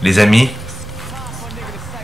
Les amis,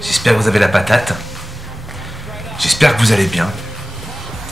j'espère que vous avez la patate. J'espère que vous allez bien.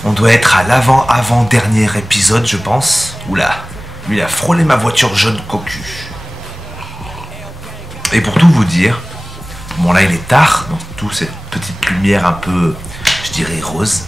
On doit être à l'avant-avant-dernier épisode, je pense. Oula, lui a frôlé ma voiture jaune cocu. Et pour tout vous dire, bon là il est tard, dans toute cette petite lumière un peu, rose.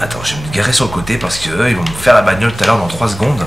Attends, je vais me garer sur le côté parce que ils vont me faire la bagnole tout à l'heure dans 3 secondes.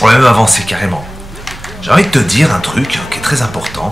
On va même avancer carrément. J'ai envie de te dire un truc qui est très important,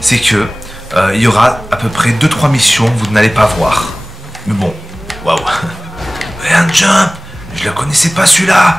c'est que euh, il y aura à peu près 2-3 missions que vous n'allez pas voir. Mais bon, waouh. Et un jump Je la connaissais pas celui-là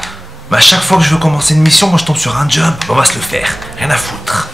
Mais à chaque fois que je veux commencer une mission, moi je tombe sur un jump. On va se le faire, rien à foutre.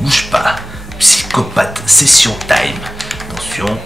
Bouge pas. Psychopathe, session time. Attention,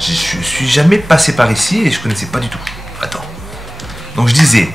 je, suis jamais passé par ici et je connaissais pas du tout. Attends. Donc je disais,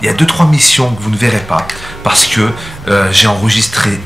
il y a deux trois missions que vous ne verrez pas parce que euh, j'ai enregistré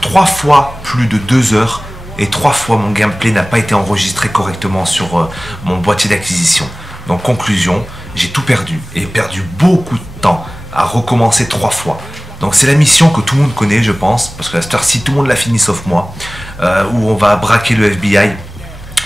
trois fois plus de deux heures et trois fois mon gameplay n'a pas été enregistré correctement sur euh, mon boîtier d'acquisition. Donc conclusion, j'ai tout perdu et perdu beaucoup de temps à recommencer trois fois. Donc c'est la mission que tout le monde connaît, je pense, parce que à cette heure-ci tout le monde l'a fini sauf moi, euh, où on va braquer le FBI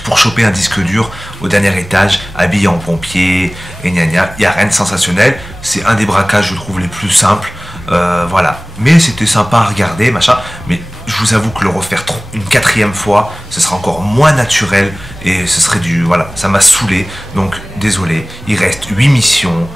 pour choper un disque dur au dernier étage, habillé en pompier, et gna gna. Il a rien de sensationnel. C'est un des braquages, je trouve, les plus simples. Euh, voilà. Mais c'était sympa à regarder, machin. Mais je vous avoue que le refaire une quatrième fois, ce sera encore moins naturel. Et ce serait du. Voilà, ça m'a saoulé. Donc, désolé. Il reste 8 missions.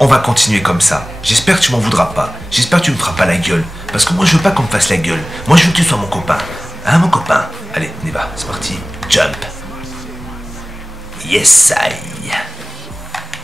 On va continuer comme ça. J'espère que tu m'en voudras pas. J'espère que tu me feras pas la gueule. Parce que moi, je veux pas qu'on me fasse la gueule. Moi, je veux que tu sois mon copain. Hein, mon copain? Allez, on y va. C'est parti. Jump. Yes, I.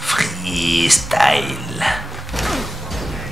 Freestyle.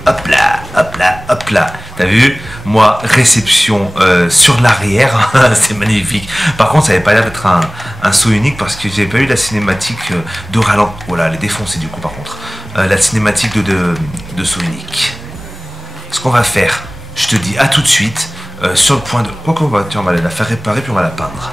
Hop là, hop là, hop là. T'as vu? Moi, réception euh, sur l'arrière, c'est magnifique. Par contre, ça n'avait pas l'air d'être un, saut unique parce que j'ai pas eu la cinématique euh, de ralent. Voilà, elle est défoncée du coup, par contre. Euh, la cinématique de, saut unique. Ce qu'on va faire, je te dis à tout de suite, sur le point de. Quoi qu'on va, on va la faire réparer puis on va la peindre.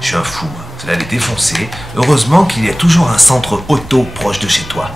Je suis un fou, elle est défoncée. Heureusement qu'il y a toujours un centre auto proche de chez toi.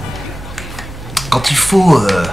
Quand il faut euh,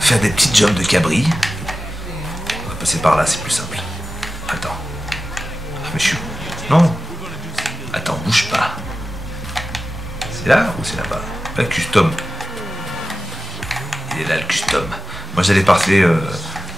faire des petites jumps de cabri, on va passer par là, c'est plus simple. Attends. Ah, mais je suis. Non. Attends, bouge pas. C'est là ou c'est là-bas? Là, custom. Il est là le custom. Moi j'allais passer euh,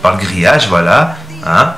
par le grillage, voilà. Hein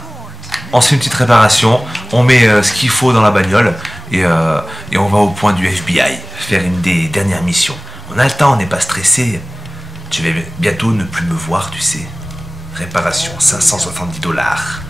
on se fait une petite réparation, on met euh, ce qu'il faut dans la bagnole et, euh, on va au point du FBI, faire une des dernières missions. On a le temps, on n'est pas stressé. Tu vas bientôt ne plus me voir, tu sais. Réparation, 570 dollars.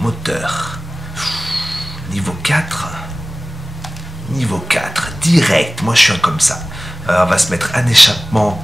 Moteur. Niveau 4. Niveau 4, direct. Moi, je suis un comme ça. Euh, on va se mettre un échappement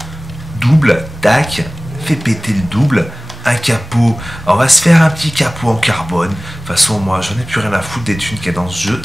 double, tac, fait péter le double, un capot. On va se faire un petit capot en carbone. De toute façon, moi, j'en ai plus rien à foutre des thunes qu'il y a dans ce jeu.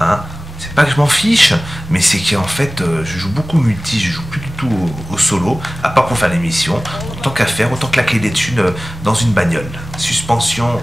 Hein. C'est pas que je m'en fiche, mais c'est qu'en fait, euh, je joue beaucoup multi, je joue plus du tout au, solo, à part pour faire. Donc, tant qu'à faire, autant claquer des thunes euh, dans une bagnole. Suspension,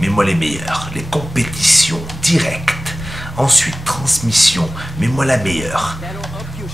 mets-moi les meilleurs. Les compétitions directes. Ensuite, transmission, mets-moi la meilleure.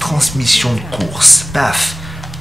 Transmission de course, paf,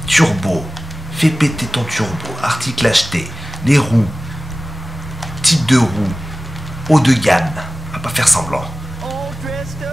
turbo, fais péter ton turbo, article acheté, les roues, type de roue, haut de gamme, va pas faire semblant.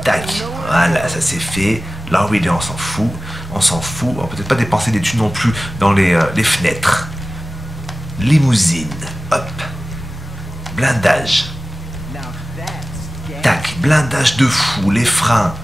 Tac, voilà, ça c'est fait. Là, oui, on s'en fout, on s'en fout. On va peut-être pas dépenser des thunes non plus dans les, euh, les fenêtres. Limousine, hop. Blindage. Tac, blindage de fou, les freins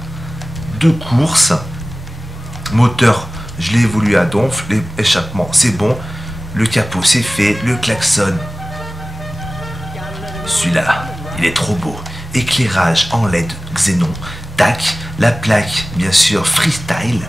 de course. Moteur, je l'ai évolué à donf, les échappements, c'est bon. Le capot, c'est fait. Le klaxon. Celui-là, il est trop beau. Éclairage en LED Xenon. Tac. La plaque, bien sûr, freestyle.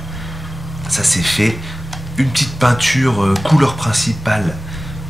Ça, c'est fait. Une petite peinture euh, couleur principale.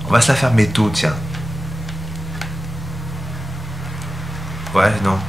On va se la faire métaux, tiens. Ouais, non.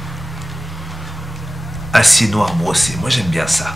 Acier noir brossé. Moi, j'aime bien ça.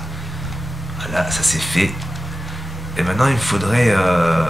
Voilà, ça c'est fait. Et maintenant, il me faudrait... euh,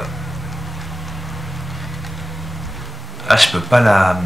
Ah, je peux pas la...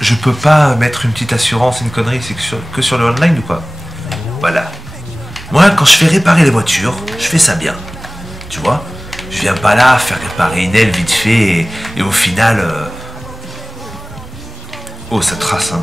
je peux pas mettre une petite assurance, une connerie, c'est que sur, le online ou quoi? Voilà. Moi, quand je fais réparer les voitures, je fais ça bien. Tu vois? Je viens pas là faire réparer une aile vite fait et, au final. euh, Oh, ça trace, hein.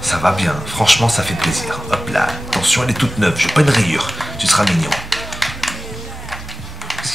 Ça va bien. Franchement, ça fait plaisir. Hop là. Attention, elle est toute neuve. Je veux pas une rayure. Tu seras mignon.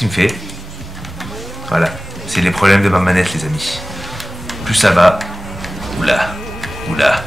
Me fait Voilà. C'est les problèmes de ma manette, les amis. Plus ça va. Oula. Oula.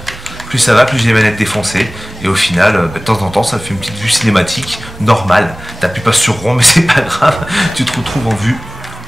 Plus ça va, plus j'ai les manettes défoncées. Et au final, euh, de temps en temps, ça fait une petite vue cinématique normale. T'appuies pas sur rond, mais c'est pas grave. Tu te retrouves en vue.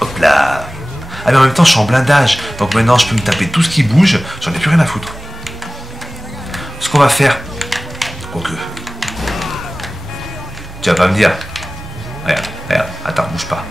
Hop là. Ah, mais en même temps, je suis en blindage. Donc maintenant, je peux me taper tout ce qui bouge. J'en ai plus rien à foutre. Ce qu'on va faire. Quoique. Tu vas pas me dire. Regarde, regarde. Attends, bouge pas.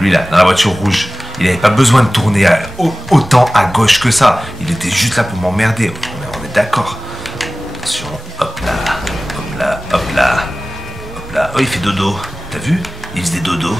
Lui là, dans la voiture rouge, il n'avait pas besoin de tourner autant à gauche que ça. Il était juste là pour m'emmerder. On est, on est d'accord. Attention, hop là, hop là, hop là, hop là. Oh, il fait dodo. T'as vu? Il faisait dodo.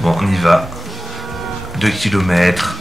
Bon, on y va. 2 km.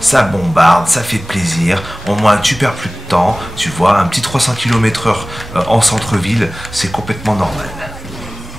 Ça bombarde, ça fait plaisir. Au moins, tu perds plus de temps. Tu vois, un petit 300 km/h euh, en centre-ville, c'est complètement normal.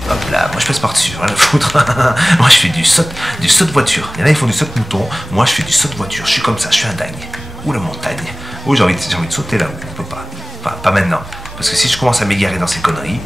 Hop là, moi je passe par-dessus, rien à foutre. moi je fais du saut, du saut de voiture. Il y en a qui font du saut de mouton, moi je fais du saut de voiture. Je suis comme ça, je suis un dingue. Ou la montagne. Ou j'ai envie, de- envie de sauter là-haut, on peut pas. Enfin, pas maintenant. Parce que si je commence à m'égarer dans ces conneries,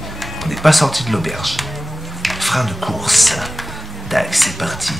on n'est pas sorti de l'auberge. Frein de course. Tac, c'est parti.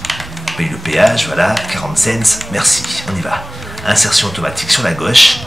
Paye le péage, voilà, 40 cents, merci, on y va. Insertion automatique sur la gauche.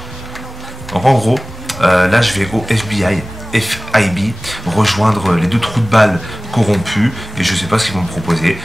Donc en gros, euh, là je vais au FBI, FIB, rejoindre les deux trous de balles corrompus, et je sais pas ce qu'ils vont me proposer.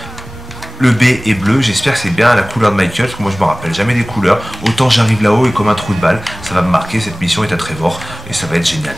Le B est bleu, j'espère que c'est bien la couleur de Michael, parce que moi je me rappelle jamais des couleurs. Autant j'arrive là-haut et comme un trou de balle, ça va me marquer, cette mission est à Trevor, et ça va être génial.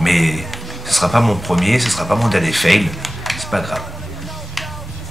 Mais ce sera pas mon premier, ce sera pas mon dernier fail, c'est pas grave.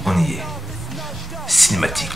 On y est. Cinématique.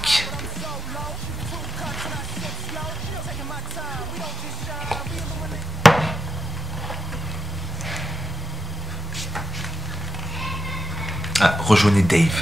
Ah, rejoignez Dave.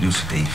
Il est Dave?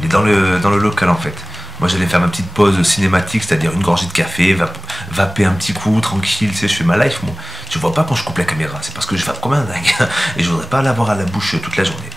Il est dans le, local en fait. Moi j'allais faire ma petite pause cinématique, c'est-à-dire une gorgée de café, vap- vaper un petit coup, tranquille, tu sais, je fais ma life moi. Tu vois pas quand je coupe la caméra, c'est parce que je vape comme un dingue. Et je voudrais pas l'avoir à la bouche toute la journée.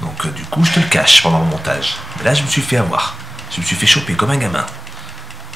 Donc euh, du coup je te le cache pendant le montage. Mais là je me suis fait avoir. Je me suis fait choper comme un gamin.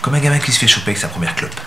Comme un gamin qui se fait choper avec sa première clope.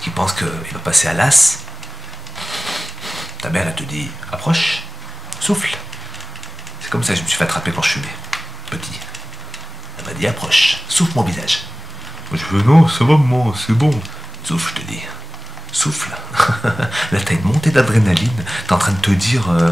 Qui pense qu'il va passer à l'as. Ta mère elle te dit approche, souffle. C'est comme ça que je me suis fait attraper quand je fumais. Petit. Elle m'a dit approche, souffle mon visage. Moi je fais non, ça va moi, c'est bon. Souffle, je te dis. Souffle. Là t'as une montée d'adrénaline. T'es en train de te dire euh,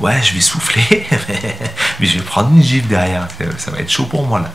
ouais je vais souffler, mais je vais prendre une gifle derrière. Ça- Ça va être chaud pour moi là.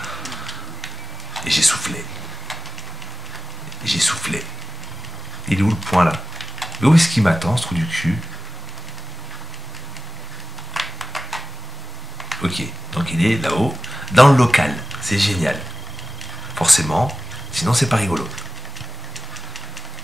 Et j'ai soufflé. J'ai soufflé. Il est où le point là? Mais où est-ce qu'il m'attend ce trou du cul? Ok, donc il est là-haut, dans le local. C'est génial. Forcément, sinon c'est pas rigolo.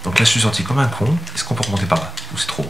Donc là je suis sorti comme un con. Est-ce qu'on peut remonter par là Ou c'est trop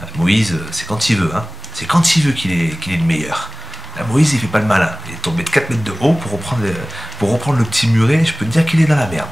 Bah, Moïse, euh, c'est quand il veut, hein. C'est quand il veut qu'il est, qu'il est le meilleur. Là, Moïse, il fait pas le malin. Il est tombé de 4 mètres de haut pour reprendre le, pour reprendre le petit muret. Je peux te dire qu'il est dans la merde.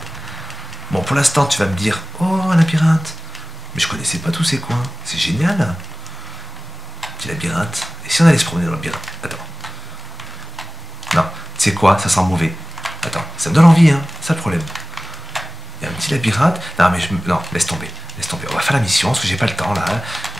Bon, pour l'instant, tu vas me dire, oh, labyrinthe. Mais je connaissais pas tous ces coins. C'est génial. Petit labyrinthe. Et si on allait se promener dans le labyrinthe Attends. Non, tu sais quoi Ça sent mauvais. Attends, ça me donne envie, hein. Ça le problème. Il y a un petit labyrinthe. Non, mais je Non, laisse tomber. Laisse tomber. On va faire la mission parce que j'ai pas le temps là.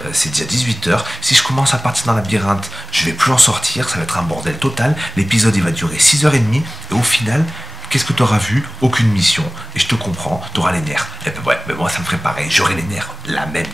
Euh, c'est déjà 18h. Si je commence à partir dans le labyrinthe, je vais plus en sortir. Ça va être un bordel total. L'épisode il va durer 6h30. Et au final, qu'est-ce que tu auras vu? Aucune mission. Et je te comprends, tu auras les nerfs. Et ben ouais, mais moi ça me ferait pareil. J'aurai les nerfs la même.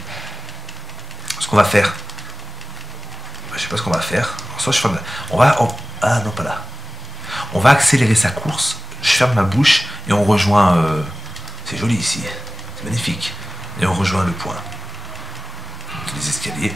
Ce qu'on va faire. Je sais pas ce qu'on va faire. Soit je ferme. On va. Ah non, pas là. On va accélérer sa course. Je ferme ma bouche et on rejoint. euh, C'est joli ici. C'est magnifique. Et on rejoint le point. Les escaliers.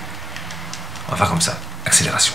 On va faire comme ça. Accélération.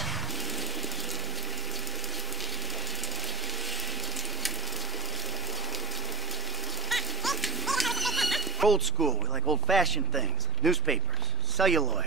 Old school. We like old fashioned things. Newspapers, celluloid.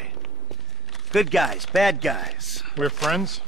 Good guys, bad guys. We're friends?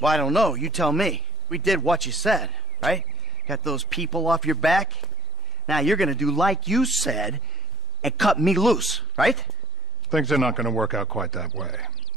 Well, I don't know. You tell me. We did what you said, right? Got those people off your back? Now you're gonna do like you said and cut me loose, right? Things are not going to work out quite that way.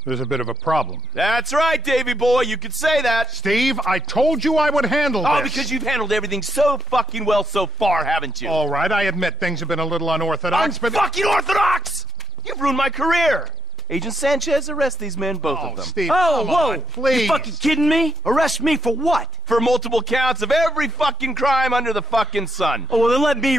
There's a bit of a problem. That's right, Davy boy. You could say that. Steve, I told you I would handle Oh, this. because you've handled everything so fucking well so far, haven't you? All right, I admit things have been a little unorthodox, but... fucking orthodox! You've ruined my career. Agent Sanchez, arrest these men, both Oh, of them, Steve, Oh, come whoa! on, please. You fucking kidding me? Arrest me for what? for multiple counts of every fucking crime under the fucking sun. Oh, well, then let me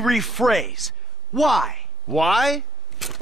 rephrase. Why? Why?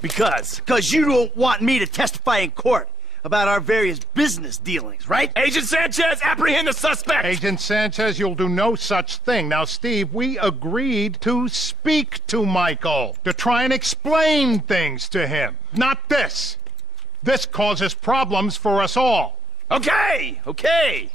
Because Because you don't want me to testify in court about our various business dealings, right? Agent Sanchez, apprehend the suspect. Agent Sanchez, you'll do no such thing. Now, Steve, we agreed to speak to Michael, to try and explain things to him. Not this. This causes problems for us all. Okay, okay.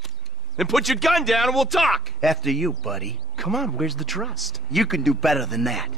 Then put your gun down and we'll talk. After you, buddy. Come on, where's the trust? You can do better than that.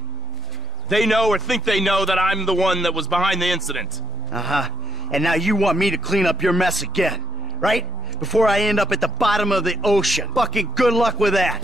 They know or think they know that I'm the one that was behind the incident. Uh-huh. And now you want me to clean up your mess again, right? Before I end up at the bottom of the ocean. Fucking good luck with that.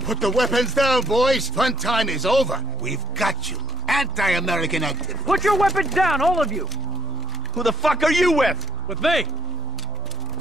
Put the weapons down, boys. Fun time is over. We've got you. Anti-American activity. Put your weapons down, all of you! Who the fuck are you with? With me!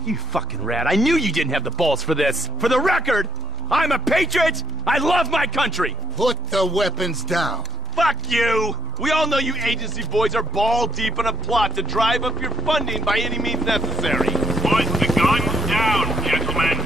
You fucking rat. I knew you didn't have the balls for this. For the record, I'm a patriot. I love my country. Put the weapons down. Fuck you. We all know you agency boys are ball deep in a plot to drive up your funding by any means necessary. Put the guns down, gentlemen.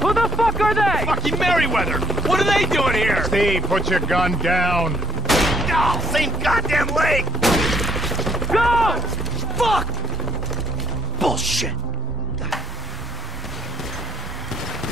Who the fuck are they? Fucking Merryweather. What are they doing here? Steve, put your gun down. Oh, same goddamn leg. Go! Fuck! Bullshit.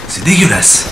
C'est dégueulasse.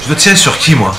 Je dois tirer sur qui, moi?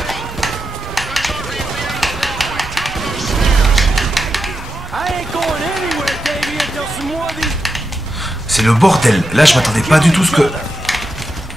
C'est le bordel. Là, je m'attendais pas du tout ce que...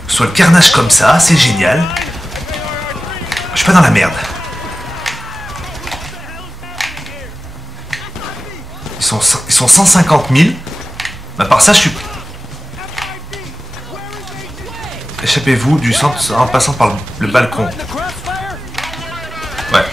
Soit le carnage comme ça, c'est génial. Je suis pas dans la merde. Sont, ils sont 150 000. Mais à part ça, je suis... Échappez-vous du centre en passant par le, balcon. Ouais.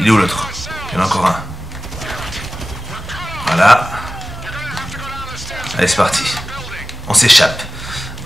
Il est où l'autre? Il y en a encore un. Voilà. Allez, c'est parti. On s'échappe.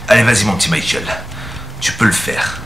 Allez, vas-y, mon petit Michael. Tu peux le faire.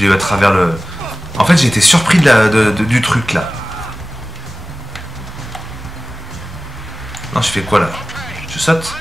Je à travers le... En fait, j'ai été surpris de la- de- du truc, là. Non, je fais quoi, là? Je saute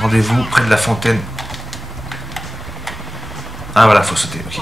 Rendez-vous près de la fontaine. Ah voilà, faut sauter, ok.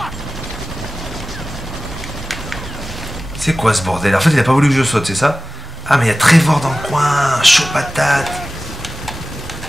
C'est quoi ce bordel? En fait, il a pas voulu que je saute, c'est ça? Ah, mais il y a Trevor dans le coin, chaud patate.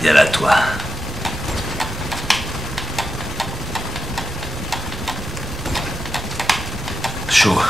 A là, toi. Chaud.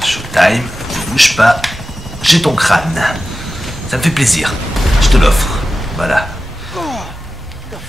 Showtime, ne bouge pas. J'ai ton crâne. Ça me fait plaisir. Je te l'offre. Voilà.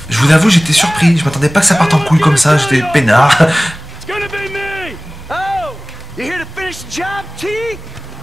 Je vous avoue, j'étais surpris. Je m'attendais pas que ça parte en couille comme ça. J'étais peinard. It's gonna be me! Oh! You here to finish the job, T?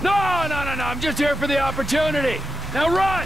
No, no, no, no, I'm just here for the opportunity. Now run!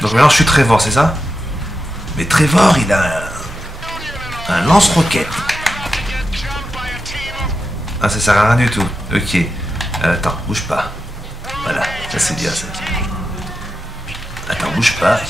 Donc maintenant, je suis Trevor, c'est ça? Mais Trevor, il a un, un lance-roquette. Ah, ça sert à rien du tout. Ok. Euh, attends, bouge pas. Voilà, ça c'est bien ça. Attends, bouge pas.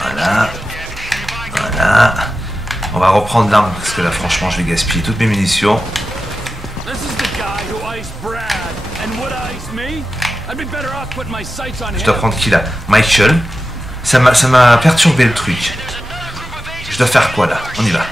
Voilà. Voilà. On va reprendre l'arme parce que là, franchement, je vais gaspiller toutes mes munitions. Je dois prendre qui là? Michael? Ça m'a, perturbé le truc. Je dois faire quoi là? On y va.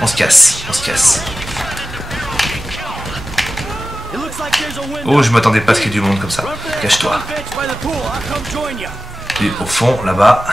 On se casse, on se casse. Oh, je m'attendais pas à ce qu'il y ait du monde comme ça. Cache-toi. Et au fond, là-bas.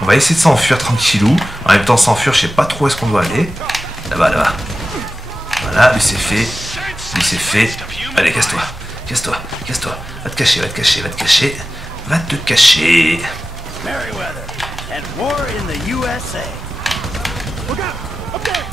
On va essayer de s'enfuir tranquillou. En même temps, s'enfuir, je sais pas trop où est-ce qu'on doit aller. Là-bas, là-bas. Voilà, lui c'est fait. Lui c'est fait. Allez, casse-toi. Casse-toi, casse-toi. Va te cacher, va te cacher, va te cacher. Va te cacher.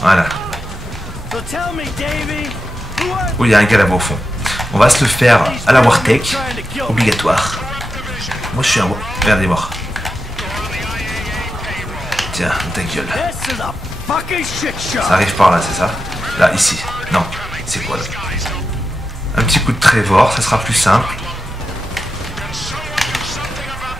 Voilà. Oh, il y a un gars là-bas au fond. On va se le faire à la Wartech. Obligatoire. Moi, je suis un... Wa- Regardez voir. Tiens, ta gueule. Ça arrive par là, c'est ça? Là, ici. Non. C'est quoi là? Un petit coup de Trevor, ça sera plus simple.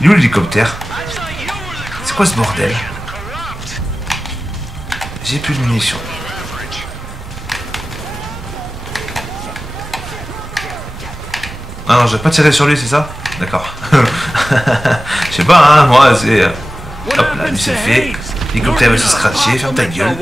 Il est où l'hélicoptère C'est quoi ce bordel? J'ai plus de munitions. Ah non, je vais pas tirer sur lui, c'est ça? D'accord. Je sais pas, hein, moi, c'est... euh, Hop là, lui c'est fait. L'hélicoptère va se scratcher, ferme ta gueule.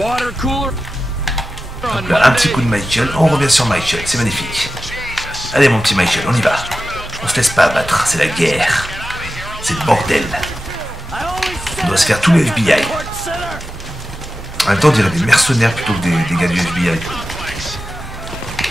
Hop là, un petit coup de Michael, on revient sur Michael, c'est magnifique. Allez mon petit Michael, on y va. On se laisse pas abattre, c'est la guerre. C'est le bordel. On doit se faire tout le FBI. En même temps, on dirait des mercenaires plutôt que des, des gars du FBI.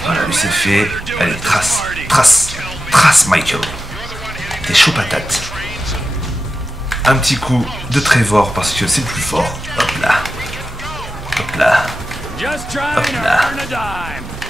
Voilà, lui c'est fait. Allez, trace, trace, trace Michael. T'es chaud patate. Un petit coup de Trevor parce que c'est le plus fort. Hop là. Hop là. Hop là.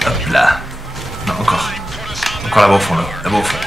Hop là. Non, encore. Encore là-bas au fond, là. Là-bas au fond.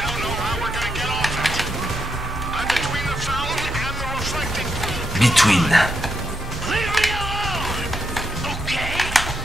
Between.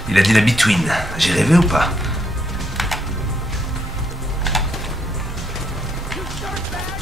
Il a dit la between. J'ai rêvé ou pas?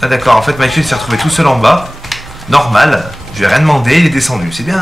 Ah d'accord, en fait Michael s'est retrouvé tout seul en bas. Normal. Je lui ai rien demandé, il est descendu, c'est bien.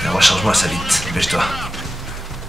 Viens, recharge-moi ça vite, dépêche-toi.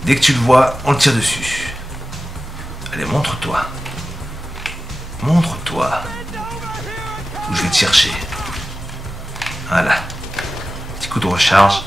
Dès que tu le vois, on le tire dessus. Allez, montre-toi. Montre-toi. Je vais te chercher. Voilà. Petit coup de recharge.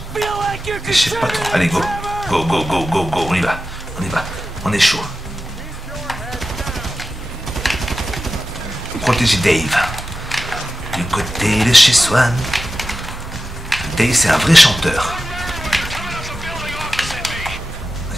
Et je sais pas trop. Allez, go. Go, go, go, go, go. On y va. On y va. On est chaud. Protéger Dave. Du côté de chez Swan. Dave, c'est un vrai chanteur.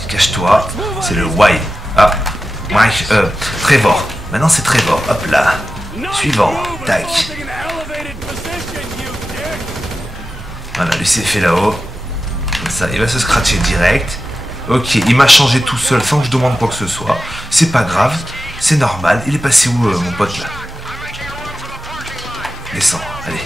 Cache-toi. C'est le Y. Ah, Mike, euh, Trevor. Maintenant, c'est Trevor. Hop là. Suivant. Tac. Voilà, lui c'est fait là-haut. Comme ça, il va se scratcher direct. Ok, il m'a changé tout seul sans que je demande quoi que ce soit. C'est pas grave, c'est normal. Il est passé où, euh, mon pote là? Descends, allez.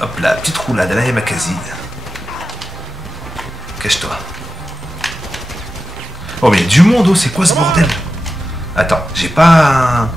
Hop là, petite roulade à la Yamakasi. Cache-toi. Oh, mais il y a du monde, oh, c'est quoi ce bordel? Attends, j'ai pas un...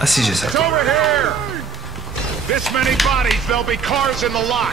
Ah si, j'ai ça.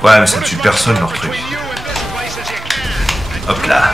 Ouais, mais ça tue personne, leur truc. Hop là.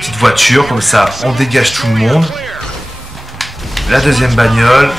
Petite voiture, comme ça, on dégage tout le monde. La deuxième bagnole.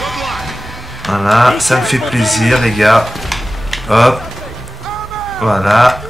Voilà, ça me fait plaisir, les gars. Hop. Voilà.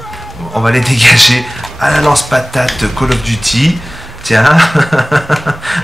On va les dégager à la lance-patate Call of Duty. Tiens.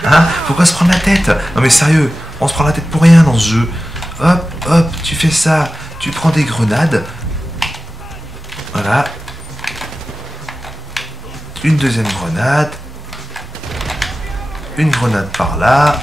Hein? Pourquoi se prendre la tête? Non mais sérieux, on se prend la tête pour rien dans ce jeu. Hop, hop, tu fais ça. Tu prends des grenades. Voilà. Une deuxième grenade. Une grenade par là.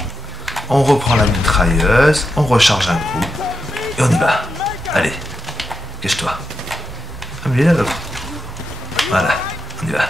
On reprend la mitrailleuse. On recharge un coup. Et on y va. Allez. Cache-toi. Ah mais il est là l'autre. Voilà. On y va.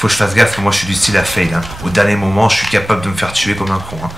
Faut que je fasse gaffe, moi je suis du style à fail. hein. Au dernier moment, je suis capable de me faire tuer comme un con. hein.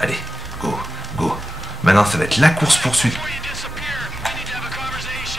Allez, go, go. Maintenant, ça va être la course poursuite.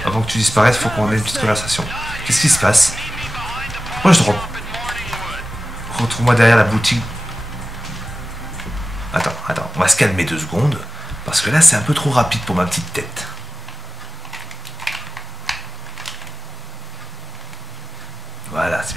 Avant que tu disparaisses, faut qu'on ait une petite conversation. Qu'est-ce qui se passe? Pourquoi je drop Retrouve-moi derrière la boutique. Attends, attends, on va se calmer deux secondes. Parce que là, c'est un peu trop rapide pour ma petite tête.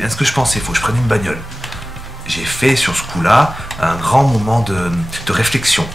Ce que je pensais, faut que je prenne une bagnole. J'ai fait sur ce coup-là un grand moment de, réflexion.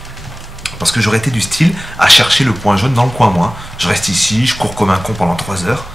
Parce que j'aurais été du style à chercher le point jaune dans le coin moi. Je reste ici, je cours comme un con pendant 3 heures.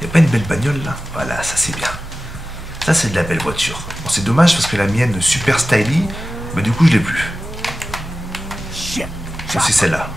Y a pas une belle bagnole là? Voilà, ça c'est bien. Ça c'est de la belle voiture. Bon, c'est dommage parce que la mienne super stylie, mais du coup je l'ai plus. C'est celle-là?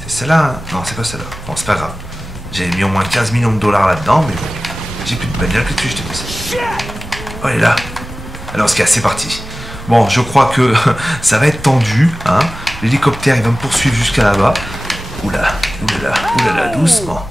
C'est celle-là hein? Non, c'est pas celle-là. Bon, c'est pas grave. J'ai mis au moins 15 millions de dollars là-dedans, mais bon. J'ai plus de bagnole que tu je te dis. Oh, elle est là. Alors, ce cas, c'est parti. Bon, je crois que ça va être tendu. Hein. L'hélicoptère, il va me poursuivre jusqu'à là-bas. Oula, oulala, oulala, doucement.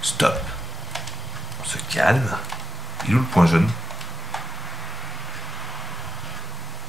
Stop. On se calme. Il est où le point jaune?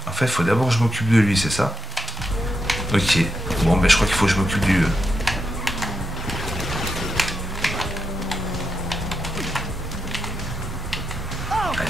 En fait, il faut d'abord que je m'occupe de lui, c'est ça? Ok. Bon, mais je crois qu'il faut que je m'occupe du...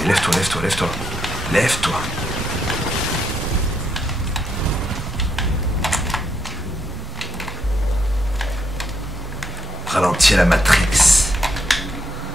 Lève-toi, lève-toi, lève-toi. Lève-toi. Ralentis la Matrix.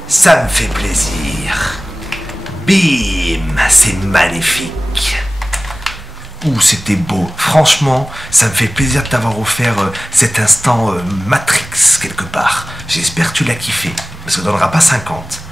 Ça me fait plaisir. Bim, c'est magnifique. Ouh, c'était beau. Franchement, ça me fait plaisir de t'avoir offert euh, cet instant euh, Matrix quelque part. J'espère que tu l'as kiffé. Parce que ça ne donnera pas 50.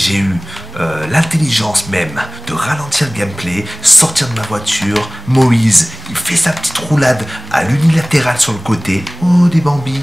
J'ai eu euh, l'intelligence même de ralentir le gameplay, sortir de ma voiture. Moïse, il fait sa petite roulade à l'unilatéral sur le côté. Oh, des bambis.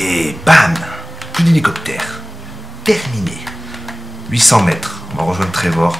Et bam Plus d'hélicoptère. Terminé. 800 mètres. On va rejoindre Trevor.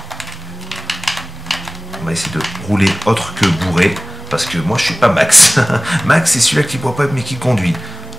On va essayer de rouler autre que bourré. Parce que moi, je suis pas Max. Max, c'est celui-là qui boit pas mais qui conduit.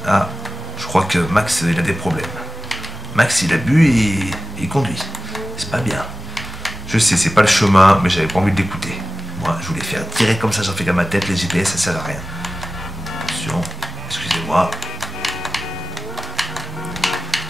Ah, je crois que Max, il a des problèmes. Max, il a bu et il conduit. C'est pas bien. Je sais, c'est pas le chemin, mais j'avais pas envie de l'écouter. Moi, je voulais faire tirer comme ça, j'en fais qu'à ma tête. Les GPS, ça sert à rien. Attention, excusez-moi.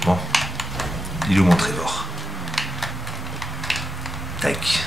Bon, il est où mon Tac.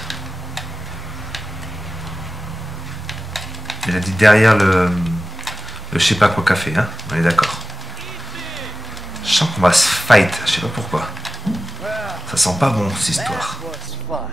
Il a dit derrière le, le je sais pas quoi café, hein? On est d'accord. Je sens qu'on va se fight, je sais pas pourquoi. Ça sent pas bon cette histoire. was fun.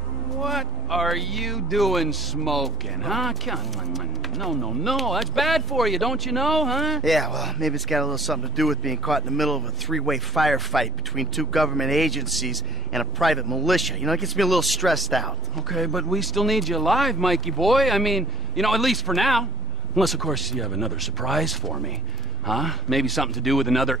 What are you doing smoking, huh? Come on. No, no, no. That's bad for you, don't you know, huh? Yeah, well, maybe it's got a little something to do with being caught in the middle of a three-way firefight between two government agencies and a private militia. You know, it gets me a little stressed out. Okay, but we still need you alive, Mikey boy. I mean, you know, at least for now. Unless, of course, you have another surprise for me. Huh? Maybe something to do with another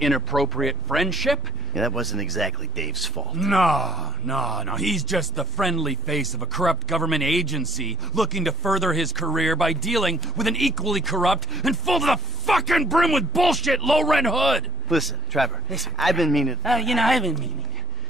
inappropriate friendship? Yeah, that wasn't exactly Dave's fault. No, no, no. He's just the friendly face of a corrupt government agency looking to further his career by dealing with an equally corrupt and full to the fucking brim with bullshit low rent hood. Listen, Trevor, Listen, I've been meaning... To- uh, you know, I've been meaning.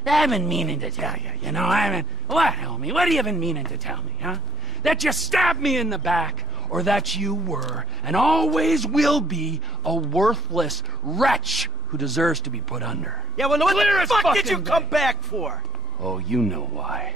I've been meaning to tell you. You know, I've been. What, homie? What have you been meaning to tell me, huh? That you stabbed me in the back, or that you were, and always will be, a worthless wretch who deserves to be put under. Yeah, well, what Clear the fuck did fucking you come day. back for? Oh, you know why.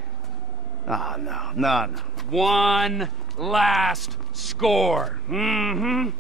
Oh, no, no, no. One last score. Mm-hmm.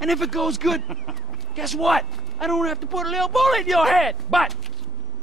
And if it goes good, guess what? I don't have to put a little bullet in your head. But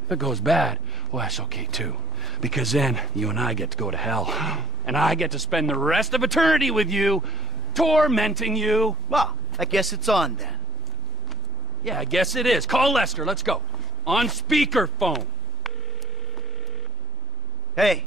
if it goes bad, well, that's okay too. Because then you and I get to go to hell. And I get to spend the rest of eternity with you, tormenting you. Well, I guess it's on then. Yeah, I guess it is. Call Lester. Let's go. On speakerphone. Hey,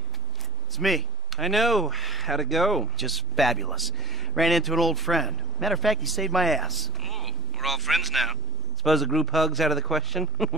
it's me. I know. How'd it go? Just fabulous. Ran into an old friend. Matter of fact, he saved my ass. Ooh, we're all friends now. Suppose a group hug's out of the question?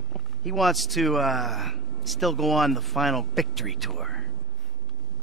He wants to, uh, still go on the final victory tour.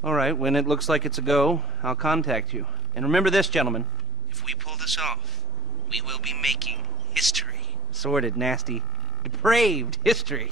all right, when it looks like it's a go, I'll contact you. And remember this, gentlemen. If we pull this off, we will be making history. Sordid, nasty, depraved history.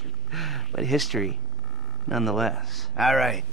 But history, nonetheless. All right.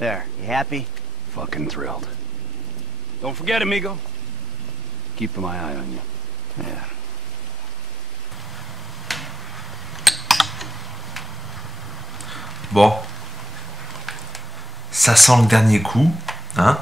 There, you happy? Fucking thrilled. Don't forget, amigo. Keeping my eye on you. Yeah. Bon. Ça sent le dernier coup. Hein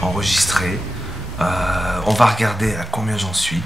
Enregistré. Euh, on va regarder à combien j'en suis.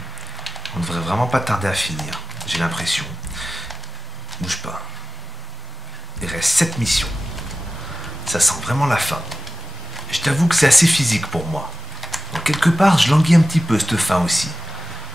On devrait vraiment pas tarder à finir. J'ai l'impression. Bouge pas. Il reste 7 missions. Ça sent vraiment la fin. Je t'avoue que c'est assez physique pour moi. Donc quelque part, je languis un petit peu cette fin aussi.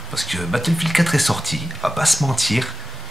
Parce que Battlefield 4 est sorti, on va pas se mentir,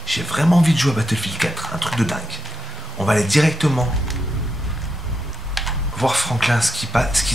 j'ai vraiment envie de jouer à Battlefield 4, un truc de dingue. On va aller directement voir Franklin ce qui,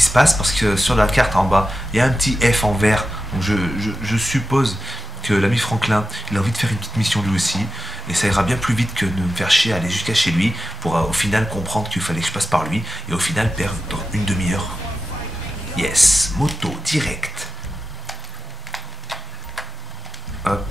se passe, parce que sur la carte en bas, il y a un petit F en vert, donc je, suppose que l'ami Franklin, il a envie de faire une petite mission lui aussi, et ça ira bien plus vite que de me faire chier aller jusqu'à chez lui pour euh, au final comprendre qu'il fallait que je passe par lui, et au final perdre une demi-heure. Yes, moto, direct. Hop,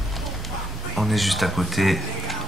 on est juste à côté,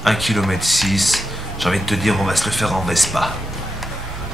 1 km 6, j'ai envie de te dire on va se le faire en Vespa.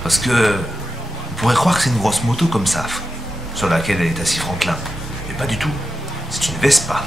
Parce que pourrait croire que c'est une grosse moto comme ça, sur laquelle est assis Franklin. Mais pas du tout. C'est une Vespa.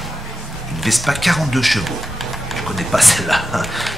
Une Vespa 42 chevaux. Je connais pas celle-là.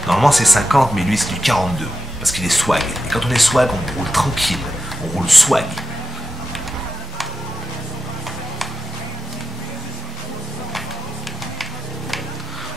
Normalement c'est 50, mais lui c'est du 42. Parce qu'il est swag. Et quand on est swag, on roule tranquille. On roule swag.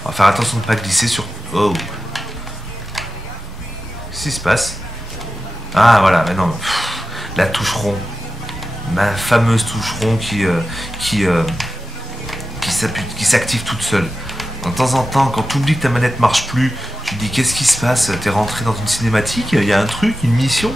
On va faire attention de ne pas glisser sur... Oh Qu'est-ce qui se passe? Ah voilà, maintenant la touche rond. Ma fameuse touche rond qui, euh, qui, euh, qui s'active toute seule. De temps en temps, quand tu oublies que ta manette marche plus, tu te dis qu'est-ce qui se passe? T'es rentré dans une cinématique? Il y a un truc, une mission?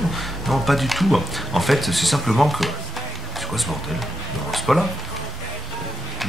Non, pas du tout. En fait, c'est simplement que. C'est quoi ce bordel? Non, c'est pas là.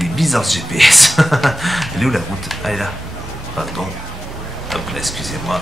Les bizarres GPS. Elle est où la route? Elle est là. Pardon. Hop là, excusez-moi.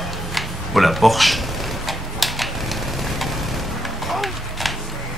Oh la Porsche.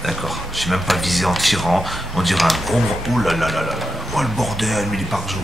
D'accord, j'ai même pas visé en tirant. On dirait un gros Oh là là là là. Oh le bordel, mais il est pas rejoué.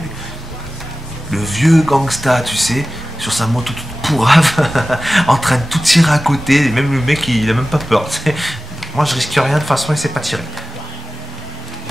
Le vieux gangsta, tu sais, sur sa moto toute pourrave, en train de tout tirer à côté. Et même le mec, il, a même pas peur. Moi, je risque rien de toute façon, il sait pas tirer.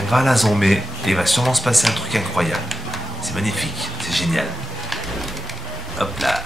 On va à la zombie et il va sûrement se passer un truc incroyable. C'est magnifique, c'est génial. Hop là.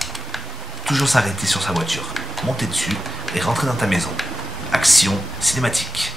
Toujours s'arrêter sur sa voiture, monter dessus et rentrer dans ta maison. Action cinématique.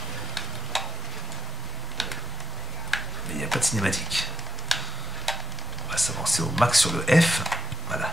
Mais il n'y a pas de cinématique. On va s'avancer au max sur le F. Voilà.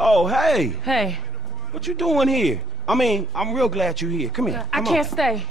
Oh, hey! Hey. What you doing here? I mean, I'm real glad you're here. Come here. I Come can't on. stay.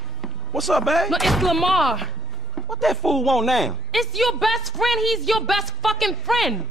What's up, babe? Look, it's Lamar. What that fool want now? It's your best friend. He's your best fucking friend.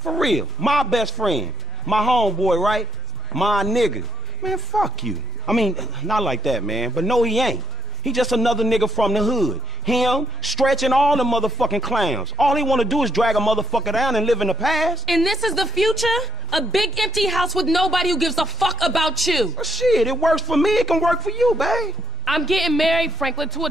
For real. My best friend. My homeboy, right? My nigga. Man, fuck you. I mean, not like that, man. But no, he ain't. He just another nigga from the hood. Him, stretching all the motherfucking clowns. All he wanna do is drag a motherfucker down and live in the past. And this is the future? A big empty house with nobody who gives a fuck about you. Well, shit, it works for me. It can work for you, babe. I'm getting married, Franklin, to a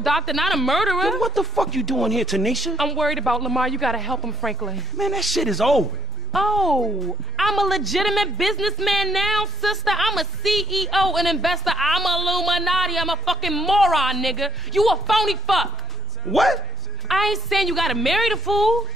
doctor, not a murderer. Then what the fuck you doing here, Tanisha? I'm worried about Lamar. You gotta help him, Franklin. Man, that shit is over. Oh, I'm a legitimate businessman now, sister. I'm a CEO, an investor. I'm a Illuminati. I'm a fucking moron, nigga. You a phony fuck. What? I ain't saying you gotta marry the fool.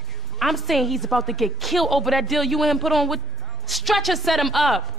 I'm saying he's about to get killed over that deal you and him put on with Stretcher set him up.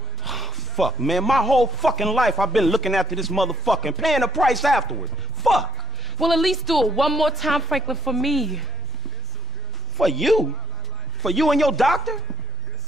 Fuck, man. My whole fucking life I've been looking after this motherfucking paying the price afterwards. Fuck. Well, at least do it one more time, Franklin, for me. For you? For you and your doctor?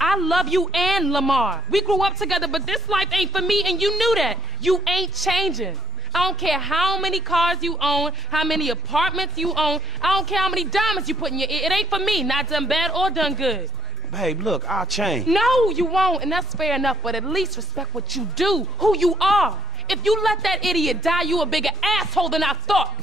I love you and Lamar. We grew up together, but this life ain't for me, and you knew that. You ain't changing. I don't care how many cars you own, how many apartments you own. I don't care how many diamonds you put in your ear. It ain't for me, not done bad or done good. Babe, look, I'll change. No, you won't, and that's fair enough, but at least respect what you do, who you are. If you let that idiot die, you a bigger asshole than I thought.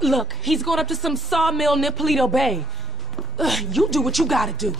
Look, he's going up to some sawmill near Polito Bay. Ugh, you do what you gotta do.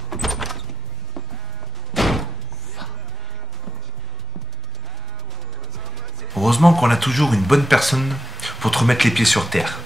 Heureusement qu'on a toujours une bonne personne pour te remettre les pieds sur terre.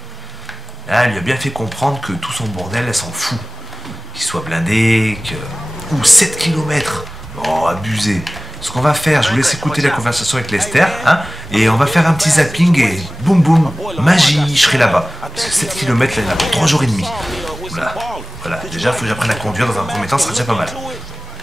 Là, elle lui a bien fait comprendre que tout son bordel, elle s'en fout. Qu'il soit blindé, que... Ouh, 7 km Oh, abusé Ce qu'on va faire, je vous laisse écouter la conversation avec Lester, hein, et on va faire un petit zapping et boum boum, magie, je serai là-bas. Parce que 7 km, là, il y en a pour 3 jours et demi. Voilà, voilà. déjà, il faut que j'apprenne à conduire dans un premier temps, ça sera déjà pas mal.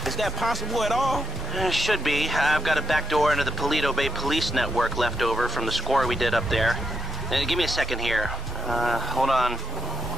Is that possible at all? Uh, should be. I've got a back door into the Polito Bay Police Network left over from the score we did up there. Uh, give me a second here. Uh, hold on.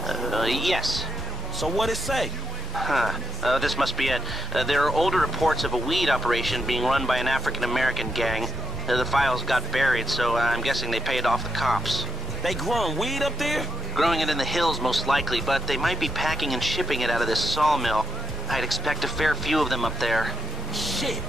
Uh, yes. So what it say? Huh. Uh, this must be it. Uh, there are older reports of a weed operation being run by an African-American gang. Uh, the files got buried, so I'm guessing they paid off the cops. They growing weed up there? Growing it in the hills, most likely, but they might be packing and shipping it out of this sawmill. I'd expect a fair few of them up there. Shit.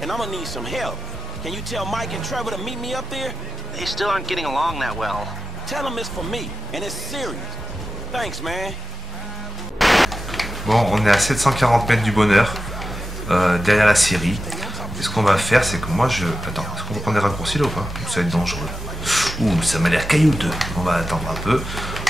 And I'm gonna need some help. Can you tell Mike and Trevor to meet me up there? They still aren't getting along that well. Tell them it's for me, and it's serious. Thanks, man. Bon, on est à 740 mètres du bonheur, euh, derrière la Syrie. Et ce qu'on va faire, c'est que moi je... Attends, est-ce qu'on va prendre des raccourcis là ou pas? Ça va être dangereux? Ouh, ça m'a l'air caillouteux. On va attendre un peu.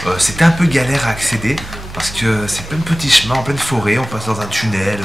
Euh, C'était un peu galère à accéder, parce que c'est plein de petits chemins, en pleine forêt, on passe dans un tunnel.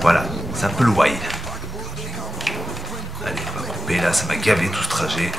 Voilà, c'est un peu le wild. Allez, on va couper là, ça m'a gavé tout ce trajet.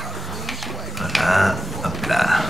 Voilà, hop là.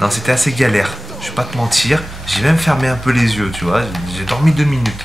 Non, c'était assez galère. Je vais pas te mentir. J'ai même fermé un peu les yeux, tu vois. J'ai dormi deux minutes.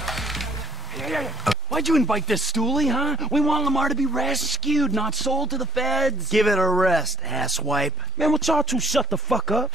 Why'd you invite this stoolie, huh? We want Lamar to be rescued, not sold to the feds. Give it a rest, asswipe. Man, would y'all two shut the fuck up?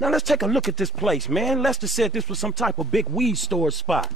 Now let's take a look at this place, man. Lester said this was some type of big weed store spot.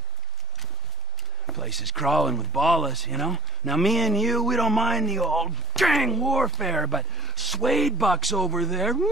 Place is crawling with ballers, you know? Now, me and you, we don't mind the old gang warfare, but Suede Buck's over there.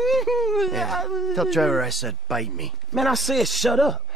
Yeah, tell Trevor I said bite me. Man, I said shut up.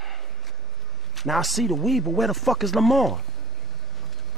Now I see the weed, but where the fuck is Lamar?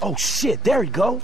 Oh shit, there he go.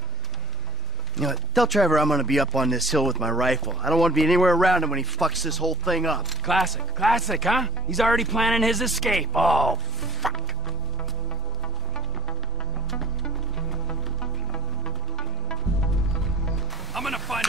You know? Tell Trevor I'm gonna be up on this hill with my rifle. I don't want to be anywhere around him when he fucks this whole thing up. Classic, classic, huh? He's already planning his escape. Oh, fuck.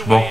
Bon.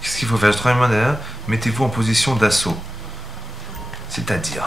Qu'est-ce qu'il faut faire? Main derrière. Mettez-vous en position d'assaut. C'est-à-dire.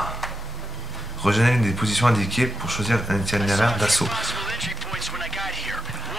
Rejoignez l'une des positions indiquées pour choisir un itinéraire d'assaut.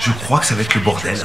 Je crois que ça va être le bordel.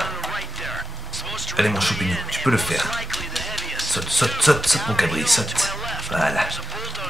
Allez mon champignon, tu peux le faire. Saute, saute, saute, saute mon cabri, saute. Voilà.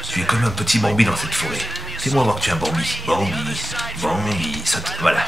Tu es comme un petit Bambi dans cette forêt. Fais-moi voir que tu es un Bambi. Bambi, Bambi, saute. Voilà.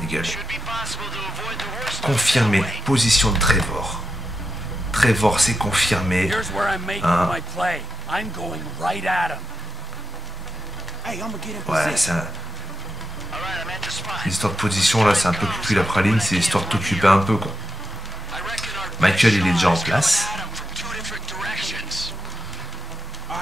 Dégage. Confirmé. Position de Trevor. Trevor, c'est confirmé. Here's where I'm making Ah. my play. I'm going right at him. Hey, I'm gonna get in Ouais, c'est un... L'histoire de position, là, c'est un peu cucu la praline, c'est histoire de t'occuper un peu, quoi. Michael, il est déjà en place.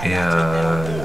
Et euh,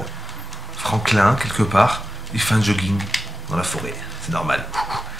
Franklin, quelque part, il fait un jogging dans la forêt. C'est normal.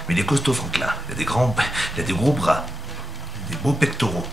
Mais il est costaud, Franklin. Il a des grands... Il a des gros bras. Des beaux pectoraux.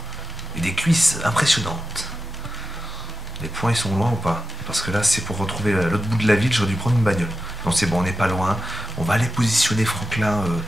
Et des cuisses impressionnantes. Les points, ils sont loin ou pas? Parce que là, c'est pour retrouver l'autre bout de la ville, j'aurais dû prendre une bagnole. Non, c'est bon, on n'est pas loin. On va aller positionner Franklin euh,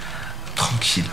tranquille.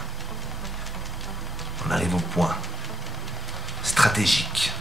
On arrive au point. Stratégique.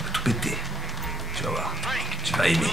On va tout péter. Tu vas voir. Tu vas aimer.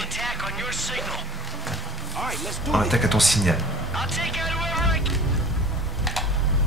On attaque à ton signal.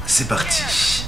C'est parti.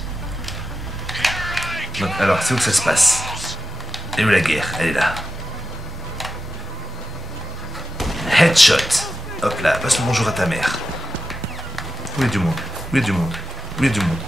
Alors, c'est où que ça se passe? Est où la guerre? Elle est là. Headshot. Hop là, passe le bonjour à ta mère. Où est du monde? Où est du monde? Où est du monde?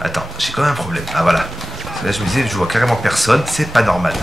Attends, j'ai quand même un problème. Ah voilà. Là, je me disais, je vois carrément personne, c'est pas normal.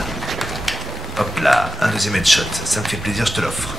Hop là, un deuxième headshot. Ça me fait plaisir, je te l'offre.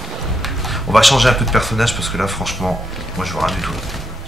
On va changer un peu de personnage parce que là, franchement, moi je vois rien du tout.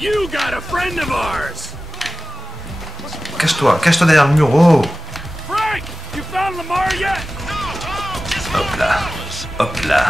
You got a friend of ours! Cache-toi, cache-toi derrière le mur. Oh? Hop là, hop là,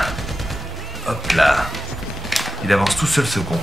hop là. Il avance tout seul ce con.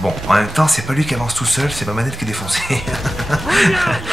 Bon, en même temps, c'est pas lui qui avance tout seul, c'est ma manette qui est défoncée.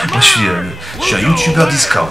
Moi, je suis, euh, je suis un YouTuber discount.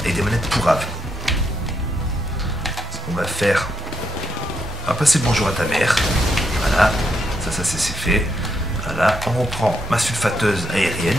Avec des manettes pourraves. Ce qu'on va faire... On va passer le bonjour à ta mère. Voilà. Ça, ça, c'est fait. Voilà. On reprend ma sulfateuse aérienne.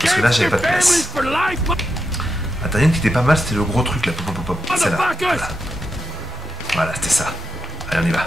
Parce que là, j'avais pas de place. une qui était pas mal, c'était le gros truc là. Pop, pop. Celle-là. Voilà, Voilà, c'était ça. Allez, on y va.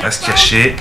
Reste caché.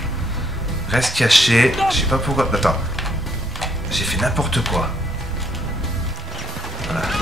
Reste caché. Je sais pas pourquoi. Attends. J'ai fait n'importe quoi. Voilà.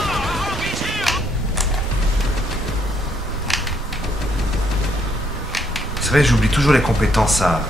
J'oublie toujours les compétences à,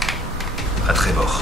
à Trevor.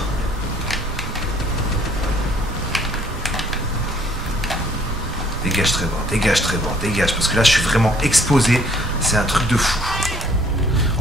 Dégage Trevor, dégage Trevor, dégage. Parce que là, je suis vraiment exposé. C'est un truc de fou.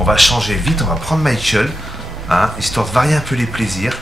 On va changer vite, on va prendre Michael, hein, histoire de varier un peu les plaisirs.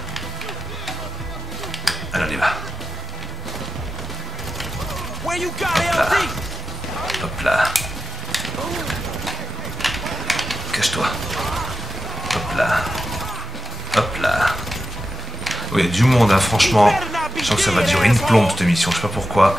Oui, du monde, hein, franchement. Je sens que ça va durer une plombe cette mission, je sais pas pourquoi.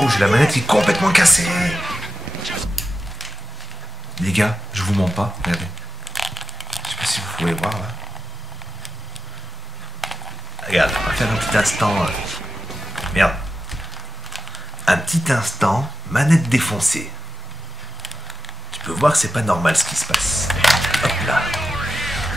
Oh, j'ai la manette qui est complètement cassée. Les gars, je vous mens pas, regardez. Je sais pas si vous pouvez voir là. Regarde, on va faire un petit instant. euh, Merde. Un petit instant, manette défoncée. Tu peux voir que c'est pas normal ce qui se passe. Hop là.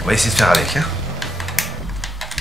On va essayer de faire avec, hein.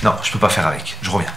Non, je peux pas faire avec. Je reviens.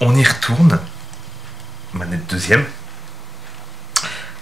On y retourne. Manette deuxième.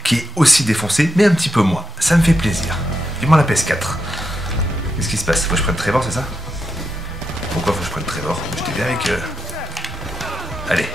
Qui est aussi défoncée, mais un petit peu moins. Ça me fait plaisir. Dis-moi la PS4. Qu'est-ce qui se passe? Faut que je prenne Trevor, c'est ça? Pourquoi faut que je prenne Trevor? J'étais bien avec... euh, Allez.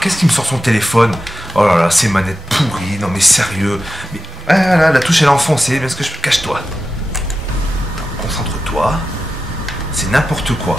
Qu'est-ce qui me sort son téléphone? Oh là là, ces manettes pourries, non mais sérieux. Mais... Ah là, la touche elle est enfoncée, mais est-ce que je cache-toi Concentre-toi. C'est n'importe quoi.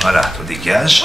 Voilà, toi dégage.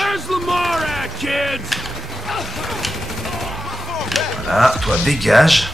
Voilà, toi dégage.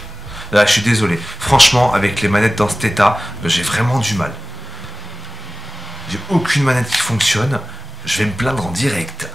Là, je suis désolé. Franchement, avec les manettes dans cet état, euh, j'ai vraiment du mal. J'ai aucune manette qui fonctionne. Je vais me plaindre en direct.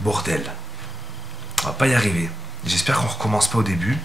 Bordel. On va pas y arriver. J'espère qu'on recommence pas au début.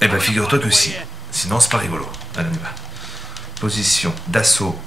Eh ben, figure-toi que si. Sinon, c'est pas rigolo. Allez, on y va. Position d'assaut.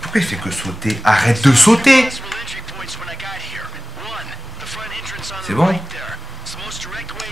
Pourquoi il fait que sauter? Arrête de sauter C'est bon?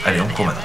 Allez, on court maintenant.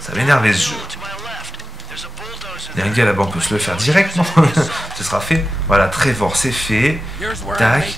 Ça va énerver ce jeu. Il y a un gars là-bas, on peut se le faire direct, non Ce sera fait. Voilà, Trevor, c'est fait. Tac.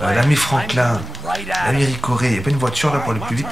Euh, L'ami Franklin. L'ami Ricoré. Il n'y a pas une voiture là pour aller plus vite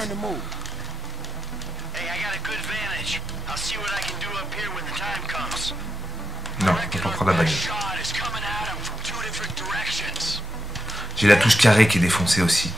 J'ai la touche carrée qui est défoncée aussi.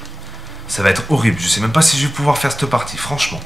Ça va être horrible. Je sais même pas si je vais pouvoir faire cette partie, franchement.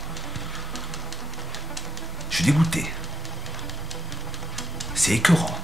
Je suis dégoûté. C'est écœurant.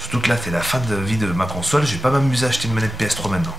Surtout que là, c'est la fin de vie de ma console. Je vais pas m'amuser à acheter une manette PS3 maintenant.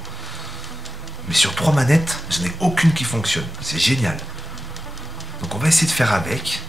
Mais sur trois manettes, je n'ai aucune qui fonctionne. C'est génial. Donc on va essayer de faire avec.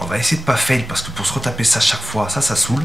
On va essayer de pas fail parce que pour se retaper ça chaque fois, ça, ça saoule.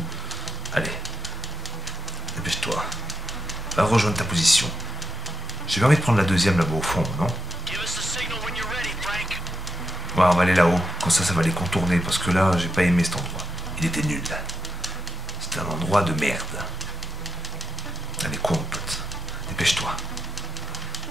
Allez. Dépêche-toi. Va rejoindre ta position. J'ai envie de prendre la deuxième là-bas au fond, non? Ouais, on va aller là-haut. Comme ça, ça va les contourner. Parce que là, j'ai pas aimé cet endroit. Il était nul. C'était un endroit de merde. Allez, cours, mon pote. Dépêche-toi.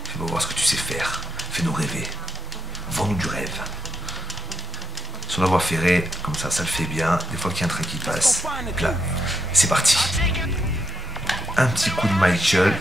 Fais-moi voir ce que tu sais faire. Fais-nous rêver. Vends-nous du rêve. Sur la voie ferrée, comme ça, ça le fait bien. Des fois qu'il y a un train qui passe. Là, c'est parti. Un petit coup de Michael.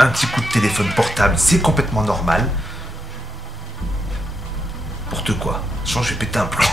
Un petit coup de téléphone portable, c'est complètement normal. N'importe quoi. Je pense que je vais péter un plan.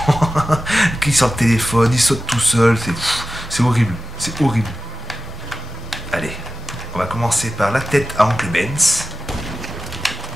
Qui sort le téléphone, il saute tout seul. C'est horrible. C'est horrible. Allez, on va commencer par la tête à Oncle Benz.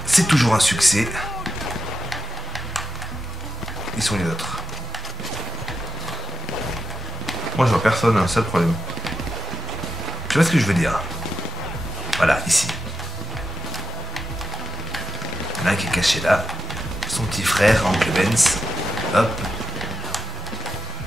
C'est toujours un succès. Sont les autres. Moi je vois personne, hein, c'est le problème. Tu vois ce que je veux dire Voilà, ici. Il y en a qui est caché là. Son petit frère, Oncle Benz. Hop.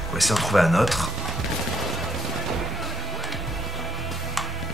On va essayer d'en trouver un autre.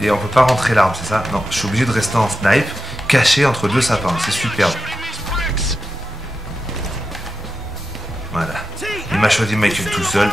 Et on peut pas rentrer l'arme, c'est ça? Non, je suis obligé de rester en snipe, caché entre deux sapins. C'est superbe. Choisi Michael tout seul.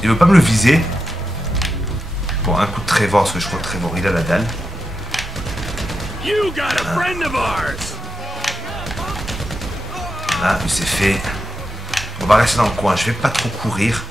Il veut pas me le viser. Bon, un coup de Trevor, parce que je crois que Trevor, il a la dalle. Là, lui c'est fait. On va rester dans le coin, je vais pas trop courir.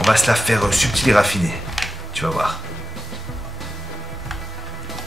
On va se la faire euh, subtile et raffinée. Tu vas voir.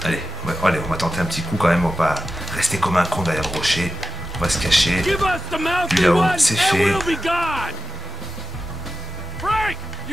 Allez, on va, allez, on va tenter un petit coup quand même, on va pas rester comme un con derrière le rocher. On va se cacher. Lui là-haut, c'est fait.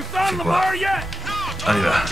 C'est quoi? Allez là.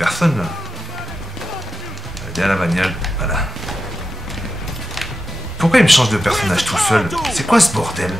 personne là. Derrière la bagnole, voilà. Pourquoi il me change de personnage tout seul? C'est quoi ce bordel?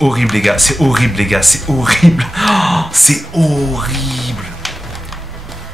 Horrible les gars, c'est horrible les gars, c'est horrible. Oh, c'est horrible.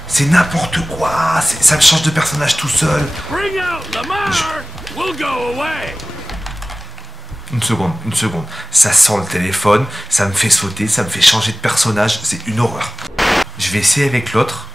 C'est n'importe quoi. c'est- Ça me change de personnage tout seul. Bring out Lamar! We'll go away! Une seconde, une seconde. Ça sent le téléphone, ça me fait sauter, ça me fait changer de personnage, c'est une horreur. Je vais essayer avec l'autre,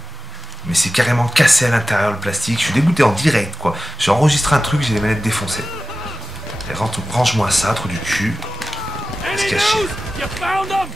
mais c'est carrément cassé à l'intérieur le plastique. Je suis dégoûté en direct, quoi. J'ai enregistré un truc, j'ai les manettes défoncées. Range-moi ça, trou du cul. Any Se cacher. news? You found him?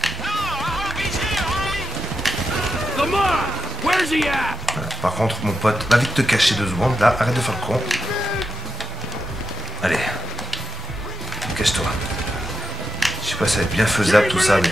Lamar! Where's he at? Voilà. Par contre, mon pote, va vite te cacher deux secondes, là, arrête de faire le con. Allez. Cache-toi. Je sais pas si ça va être bien faisable tout ça, mais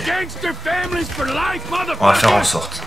on va faire en sorte.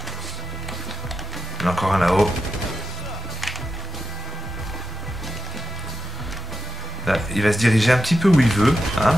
Il y en a encore un là-haut. Il va se diriger un petit peu où il veut, hein.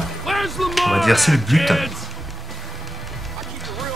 On va dire c'est le but.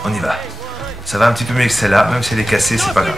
On y va. Ça va un petit peu mieux que celle-là, même si elle est cassée, c'est pas grave.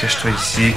Cache-toi ici.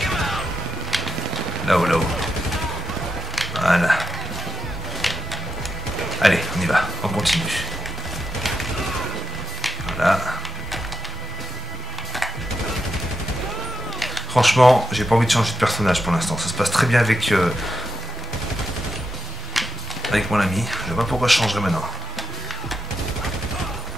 Là-haut, là-haut. Voilà. Allez, on y va. On continue. Franchement, j'ai pas envie de changer de personnage pour l'instant. Ça se passe très bien avec euh, avec mon ami. Je vois pas pourquoi je changerais maintenant.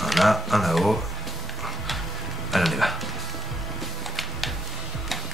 Voilà, un là-haut. Allez, on y va.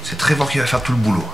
C'est Trevor qui va faire tout le boulot.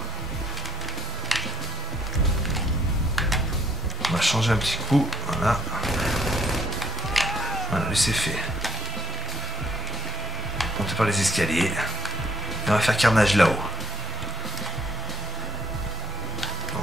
On va changer un petit coup. Voilà. Voilà, lui c'est fait. Par les escaliers. Et on va faire carnage là-haut.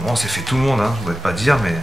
Bon, on s'est fait tout le monde, hein, je voudrais pas dire, mais.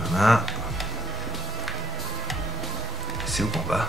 Voilà. C'est où qu'on va?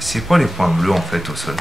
C'est quoi les points bleus en fait au sol?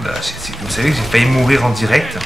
Oula, vous savez que j'ai failli mourir en direct.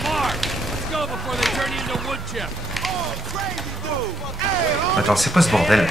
Attends, c'est quoi ce bordel?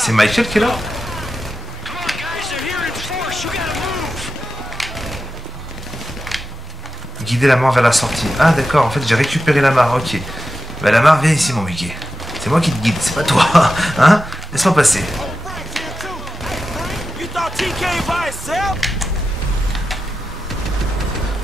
C'est Michael qui est là Guider la mare vers la sortie. Ah d'accord, en fait j'ai récupéré la mare, ok. Bah la mare, viens ici mon Mickey. C'est moi qui te guide, c'est pas toi. Hein Laisse-moi passer.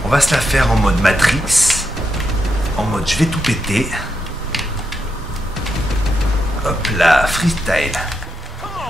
On va se la faire en mode Matrix. En mode je vais tout péter. Hop là, freestyle.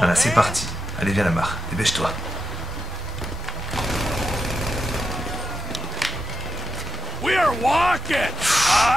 Voilà, c'est parti. Allez, viens la mare, dépêche-toi. We are walking!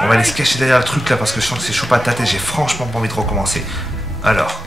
On va aller se cacher derrière le truc là parce que je sens que c'est chaud patate et j'ai franchement pas envie de recommencer. Alors,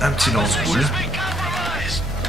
un petit lance-boule.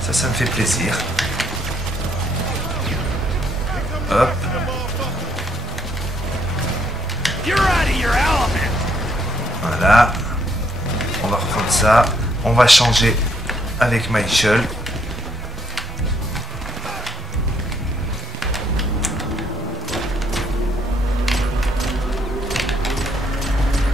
Ça, ça me fait plaisir. Hop, voilà. On va reprendre ça. On va changer avec Michael.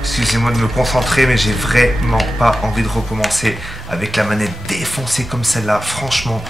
Excusez-moi de me concentrer, mais j'ai vraiment pas envie de recommencer avec la manette défoncée comme celle-là. Franchement,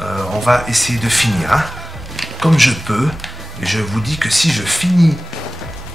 euh, on va essayer de finir, hein, comme je peux. Je vous dis que si je finis...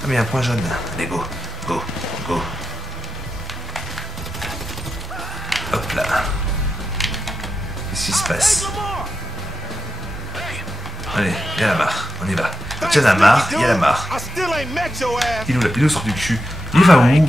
Ah mais un point jaune. Allez, go, go, go. Qu'est-ce qui se passe? Allez, il y a la mare, on y va. Quand il y a la mare, il y a la ass. Il où la sur du cul? Il va où!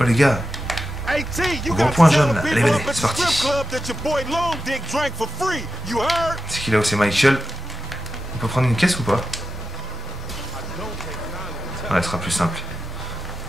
Oh les gars, Bon point jaune, Allez, venez, c'est parti. c'est qui là où c'est Michael On peut prendre une caisse ou pas? Ouais, ce sera plus simple.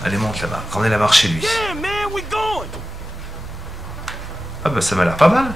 Allez, monte là-bas. Ramenez la marche chez lui. Ah bah ça m'a l'air pas mal.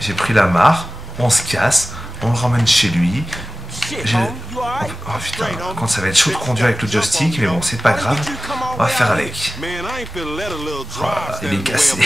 J'ai pris la mare, on se casse, on le ramène chez lui. Oh putain, quand ça va être chaud de conduire avec le joystick, mais bon, c'est pas grave. On va faire avec. Voilà, il est cassé.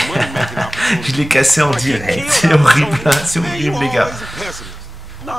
Je l'ai cassé en direct. C'est horrible, hein, c'est horrible, les gars.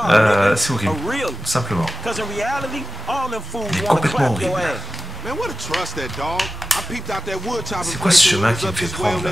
Euh, c'est horrible, tout simplement. Il est complètement horrible. C'est quoi ce chemin qui me fait prendre, là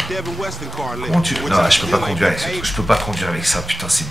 Comment tu... Non, je peux pas conduire avec ça. Je peux pas conduire avec ça, putain, c'est...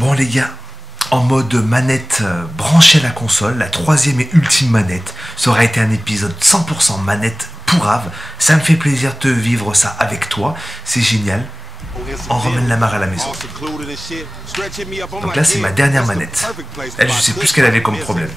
Bon, les gars, en mode manette euh, branchée à la console, la troisième et ultime manette, ça aura été un épisode 100% manette pour Ave. Ça me fait plaisir de vivre ça avec toi, c'est génial. On ramène la mare à la maison. Donc là, c'est ma dernière manette. Elle, je sais plus ce qu'elle avait comme problème.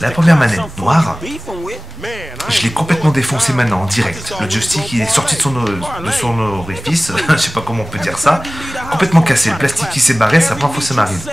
La première manette noire, je l'ai complètement défoncé maintenant en direct. Le joystick il est sorti de son, de son orifice, je sais pas comment on peut dire ça, complètement cassé. Le plastique qui s'est barré, c'est la première fois que ça m'arrive.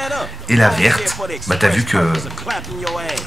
Et la verte, bah t'as vu que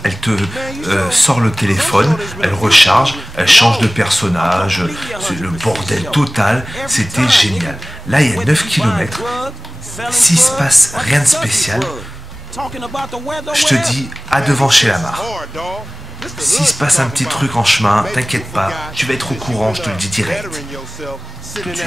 elle te euh, sort le téléphone, elle recharge, elle change de personnage, le bordel total, c'était génial. Là il y a 9 km, s'il se passe rien de spécial, je te dis à devant chez la mare. S'il se passe un petit truc en chemin, t'inquiète pas, tu vas être au courant, je te le dis direct. Tout de suite,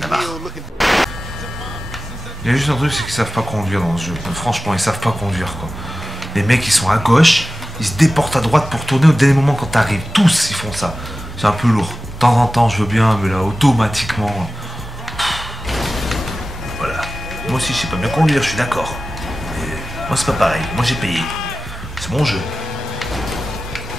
la mare. Il y a juste un truc, c'est qu'ils savent pas conduire dans ce jeu. Franchement, ils savent pas conduire quoi. Les mecs, ils sont à gauche, ils se déportent à droite pour tourner au dernier moment quand t'arrives. Tous, ils font ça. C'est un peu lourd. De temps en temps, je veux bien, mais là, automatiquement. Voilà. Moi aussi, je sais pas bien conduire, je suis d'accord. Moi, c'est pas pareil. Moi, j'ai payé. C'est mon jeu.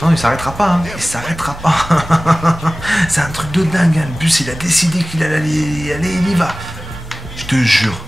Non, il s'arrêtera pas. Hein. Il s'arrêtera pas. c'est un truc de dingue. hein. Le bus, il a décidé qu'il allait y aller. Il y va. Je te jure.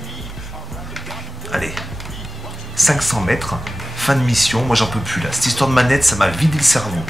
Allez. 500 mètres. Fin de mission. Moi, j'en peux plus là. Cette histoire de manette, ça m'a vidé le cerveau.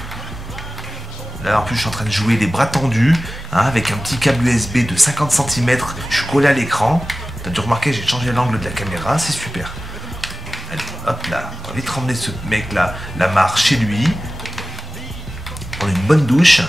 Là, en plus, je suis en train de jouer les bras tendus. hein, avec un petit câble USB de 50 cm. Je suis collé à l'écran. T'as dû remarquer, j'ai changé l'angle de la caméra. C'est super. Hop là, on va vite ramener ce mec là, la mare chez lui. Prendre une bonne douche,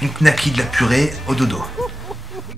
une knacky de la purée au dodo.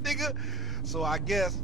nigga. So I guess,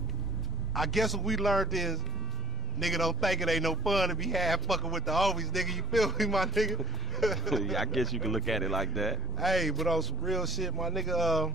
I guess what we learned is, nigga don't think it ain't no fun to be half fucking with the homies, nigga. You feel me, my nigga? yeah, I guess you can look at it like that. hey, but on some real shit, my nigga, uh,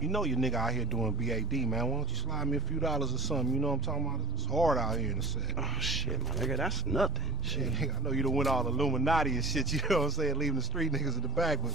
you know your nigga out here doing BAD, man. Why don't you slide me a few dollars or something? You know what I'm talking about? It's hard out here in the set. Oh shit, my nigga, that's nothing. Shit, nigga, I know you done went all the Illuminati and shit, you know what I'm saying, leaving the street niggas in the back, but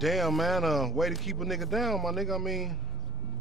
damn, man, uh, way to keep a nigga down, my nigga. I mean,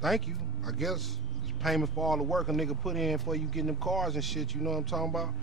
thank you. I guess it's payment for all the work a nigga put in for you getting them cars and shit. You know what I'm talking about?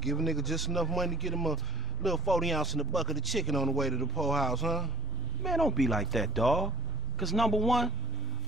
Give a nigga just enough money to get him a little 40 ounce in a bucket of chicken on the way to the po house, huh? Man, don't be like that, dawg. Cause number one,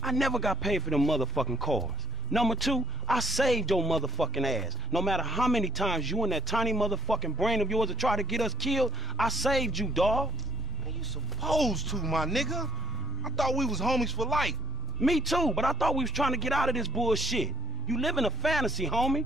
I never got paid for them motherfucking cars. Number two, I saved your motherfucking ass. No matter how many times you and that tiny motherfucking brain of yours have tried to get us killed, I saved you, dawg. Man, you supposed to, my nigga. I thought we was homies for life. Me too, but I thought we was trying to get out of this bullshit. You live in a fantasy, homie.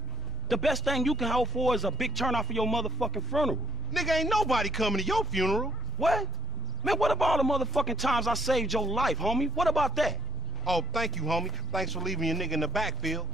The best thing you can hope for is a big turnout for your motherfucking funeral. Nigga, ain't nobody coming to your funeral. What? Man, what about all the motherfucking times I saved your life, homie? What about that? Oh, thank you, homie. Thanks for leaving your nigga in the backfield.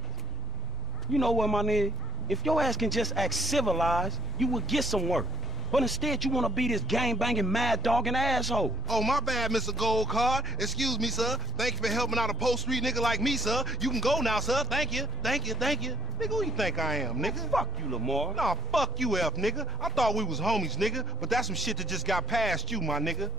You know what, my nigga? If your ass can just act civilized, you would get some work. But instead, you want to be this gang-banging, mad-dogging asshole. Oh, my bad, Mr. Gold Card. Excuse me, sir. Thank you for helping out a post street nigga like me, sir. You can go now, sir. Thank you. Thank you. Thank you. Nigga, who you think I am, nigga? Fuck you, Lamar. Nah, fuck you, F, nigga. I thought we was homies, nigga. But that's some shit that just got past you, my nigga.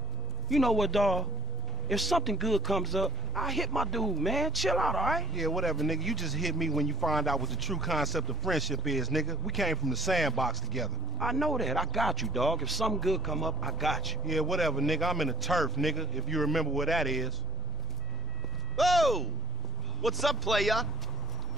You know what, dawg? If something good comes up, I hit my dude, man. Chill out, all right? Yeah, whatever, nigga. You just hit me when you find out what the true concept of friendship is, nigga. We came from the sandbox together. I know that. I got you, dog. If something good come up, I got you. Yeah, whatever, nigga. I'm in the turf, nigga, if you remember what that is. Whoa! What's up, playa?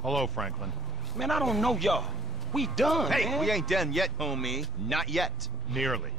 Hello, Franklin. Man, I don't know y'all. We done, Hey, man. we ain't done yet, homie. Not yet. Nearly.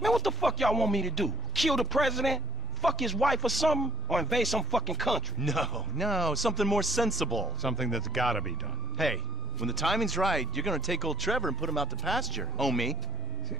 Man, what the fuck y'all want me to do? Kill the president? Fuck his wife or something? Or invade some fucking country? No, no, something more sensible. Something that's gotta be done. Hey, when the timing's right, you're gonna take old Trevor and put him out to pasture, oh, homie.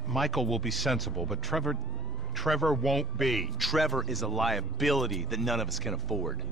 Michael will be sensible, but Trevor... Trevor won't be. Trevor is a liability that none of us can afford.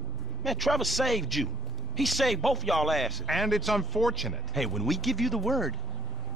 Man, Trevor saved you. He saved both y'all asses. And it's unfortunate. Hey, when we give you the word,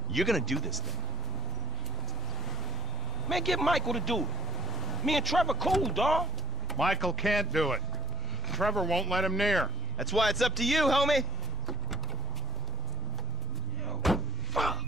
you're gonna do this thing. Man, get Michael to do it. Me and Trevor cool, dawg. Michael can't do it. Trevor won't let him near. That's why it's up to you, homie. Fuck.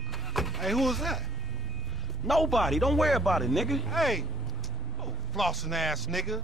Hey, who was that? Nobody. Don't worry about it, nigga. Hey. Oh, flossing ass nigga.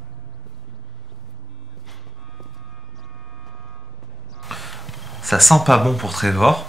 Ça sent pas bon pour Trevor.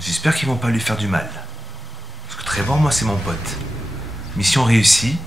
J'espère qu'ils vont pas lui faire du mal. Parce que Trevor, moi, c'est mon pote. Mission réussie.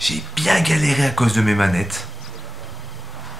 J'ai bien galéré à cause de mes manettes.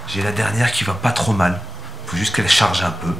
J'ai la dernière qui va pas trop mal. Faut juste qu'elle charge un peu.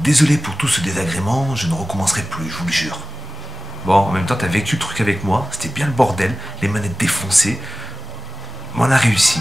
Désolé pour tout ce désagrément, je ne recommencerai plus, je vous le jure. Bon, en même temps, t'as vécu le truc avec moi, c'était bien le bordel, les manettes défoncées. Mais on a réussi.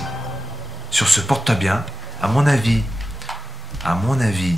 Sur ce, porte-toi bien. À mon avis, à mon avis,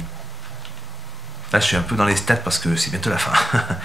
là je suis un peu dans les stats parce que c'est bientôt la fin.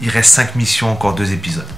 Il reste 5 missions, encore 2 épisodes.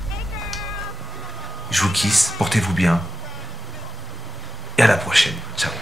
Je vous kiss, portez-vous bien. Et à la prochaine. Ciao.